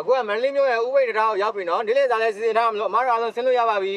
အခုကမန္တလေးမြို့ရဲ့ဥပိ္ပဒရာကိုရောက်ပြီနော်နေ့လည်စာလည်းစီစဉ်ထားမလို့အမားတို့အားလုံးဆင်းလို့ရပါပြီ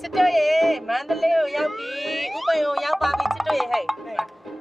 စစ်တော့ရေမန္တလေးကိုရောက်ပြီဥပ္ပယုံရောက်ပါပြီစစ်တော့ရေဟဲ့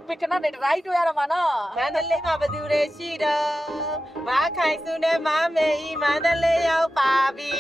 ပြကနနဲ့တရိုက်တွေ့ရတော့မှာနော်မန္တလေးမှာဘယ်သူတွေရှိတော့မခိုင်စုနဲ့မမေဤမန္တလေးရောက်ပါပြီ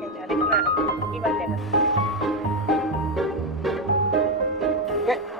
အဲ့ဒါလေးကဒီပါတဲ့ကဲ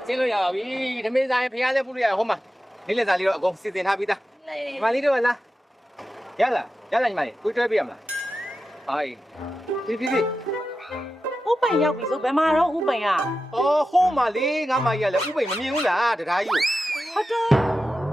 ဆင်းလို့ရပါပြီဓမင်းဆိုင်ဖျားလက်ဖူးလို့ရဟိုမှာနေ့လည်စာလေးတော့အကုန်စီစဉ်ထားပြီးသားညီမလေးတို့လား ရလားရလားညီမလေးကိုတွဲပြရမလားဟိုင်းဒီဒီဒီဥပ္ပယံရောက်ပြီဆိုဘယ်မှာတော့ဥပ္ပယံအော်ဟိုမှာလေးငါမကြီးကလည်းဥပိ္ပမမြင်ဘူးလားတရားကြီးကိုဟုတ်တော့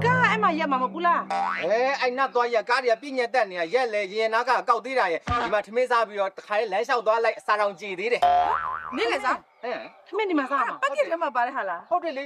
ကားအဲ့မှာရက်မှာမဟုတ်ဘူးလားအဲအိုင်နတ်သွားရကားတွေကပြည့်ညက်တက်နေတာရက်လေရင်နာကကောက်သေးတာရဲ့ဒီမှာထမင်းစားပြီးတော့တခါလေးလမ်းလျှောက်သွားလိုက်အစာတောင်ကြည်သေးတယ်နေလေစားဟမ်ခမင်းဒီမှာစားမှာပက်ကစ်ထဲမှာပါတဲ့ဟာလားဟုတ်တယ်လေ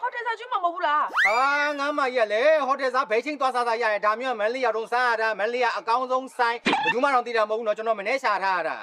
ဟိုတယ်စားကျွမ်းမှာမဟုတ်ဘူးလားဟာငါမကြီးကလည်းဟိုတယ်စားဘဲချင်းသွားစားစားရရဲ့ဒါမျိုးကမန်လေးရောက်တော့စားရတာမန်လေးကအကောင်းဆုံးဆိုင်ဘယ်သူမှတော့သိတာမဟုတ်ဘူးနော်ကျွန်တော်မနေရှာထားရတာ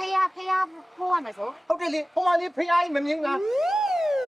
ဖေးရဖေးရဖိုးရမယ်ဆိုဟုတ်တယ်လေဟိုမှာလေးဖះကြီးမမြင်ဘူးလား